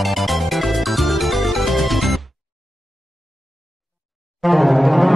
Thank you.